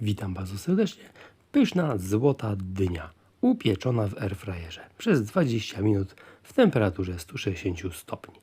Witam bardzo serdecznie. Pyszna złota dynia, upieczona w airfryerze przez 20 minut w temperaturze 160 stopni.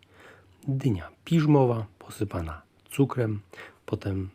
Dynia piżmowa, posypana cukrem, potem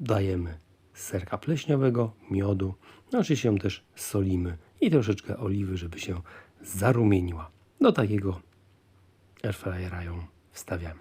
dajemy serka pleśniowego, miodu, oczywiście ją też solimy i troszeczkę oliwy, żeby się zarumieniła. Do takiego airfryera ją wstawiamy.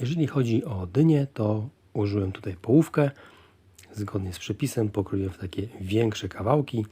Jeżeli chodzi o dynię, to użyłem tutaj połówkę. Zgodnie z przepisem pokroiłem w takie większe kawałki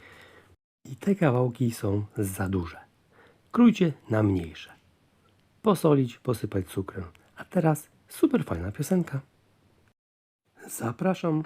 i te kawałki są za duże. Krójcie na mniejsze. Posolić, posypać cukrem. A teraz super fajna piosenka. Zapraszam.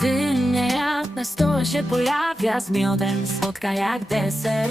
Dynia jak na się pojawia z miodem Słodka jak deser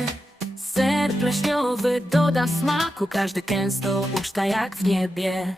Ser pleśniowy doda smaku. Każdy gęsto uczta jak w niebie.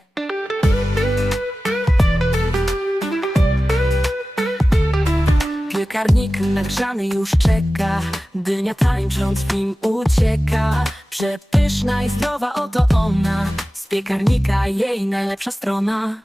Piekarnik nagrzany już czeka. Dynia tańcząc w nim ucieka. Przepyszna i zdrowa oto ona. Z piekarnika jej najlepsza strona.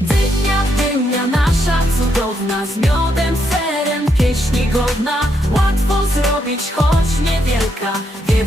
Dynia, dynia nasza cudowna. Z miodem, serem, pieśni godna. Łatwo zrobić, choć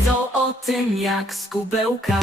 Wiedzą o tym jak z kubełka.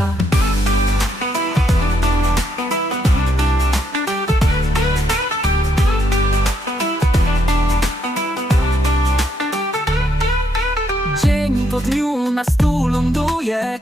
Dzień po dniu na stół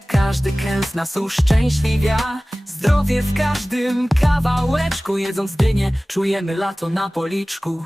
Każdy kęs nas uszczęśliwia. Zdrowie w każdym kawałeczku. Jedząc dynię czujemy lato na policzku.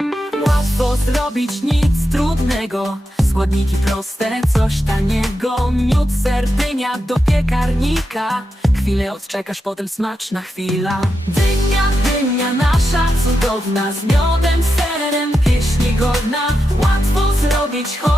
Łatwo zrobić nic trudnego. Składniki proste, coś taniego. Miód, ser, dynia do piekarnika. Chwilę odczekasz, potem smaczna chwila. Dynia, dynia nasza cudowna. Z miodem, serem, pieśni godna. Łatwo zrobić, choć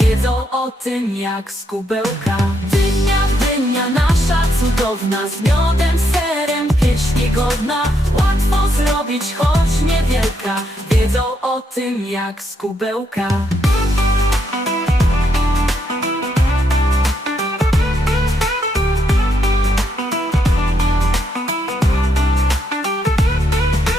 Wiedzą o tym jak z kubełka. Dynia, dynia nasza cudowna. Z miodem, serem, pieśni godna. Łatwo zrobić, choć niewielka. Wiedzą o tym jak z kubełka.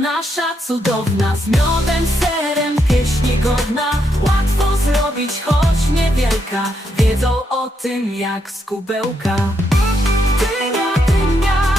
Nasza cudowna. Z miodem, serem, pieśni godna Łatwo zrobić, choć niewielka. Wiedzą o tym jak z kubełka Dynia, dynia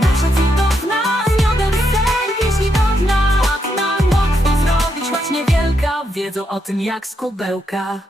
Nasza cudowna miodem, godna Ładna, łatwo zrobić, choć niewielka. Wiedzą o tym jak z kubełka